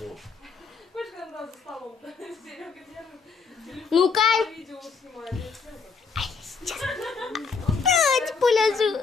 Хочешь, когда за столом? Серега держит телефон, Ну, Кай. видео снимает. Я всё так. Давайте полезу.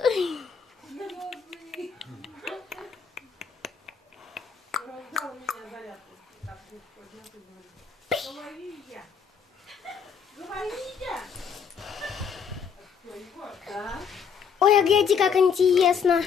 Ой, а гляньте, как интересно.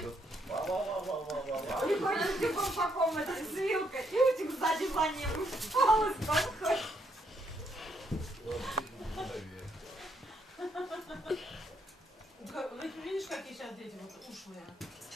Комнате с вилкой. Волос подходит. Как- Вы видишь, какие сейчас дети вот ушлые?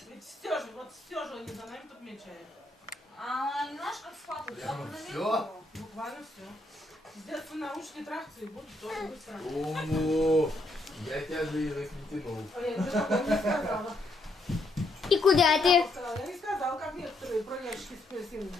Ведь все же, вот все же они за нами подмечают. А знаешь, как с папой? Прямо Папа на всё? видео. Буквально все. С детства наушники трахаются и будут тоже быстро. О, я тебя за язык не тянул. А я тебе такого не сказала. И куда ты? Я не сказала, как некоторые про ящики с пирсингом.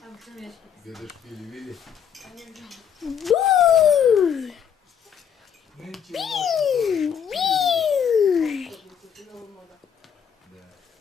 Там семечки. Где-то шпили видишь?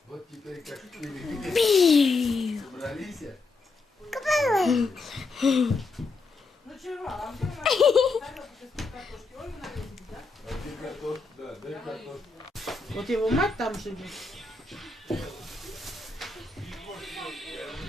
Вот теперь как шпили! Собрались? Ну чего, а? А. Вот его мать там живет.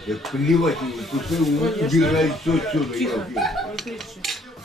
Так плевать его, пускай убирает все отсюда. Тихо, я кричи.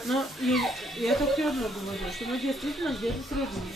Но я, я только тебе одно говорю, что мы действительно где-то средние.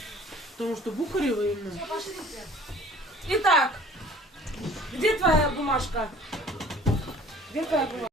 Потому что Бухарева ему. Итак, где твоя бумажка? Где твоя бумажка?